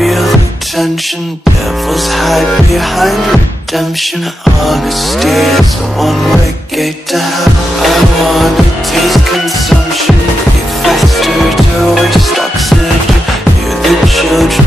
feel the tension. Devils hide behind redemption. Honesty is a one-way gate to hell. I wanna taste consumption, breathe faster to waste oxygen. Hear the children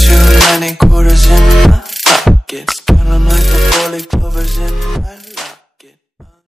Too many quarters in my pockets. Count them like the four clovers in my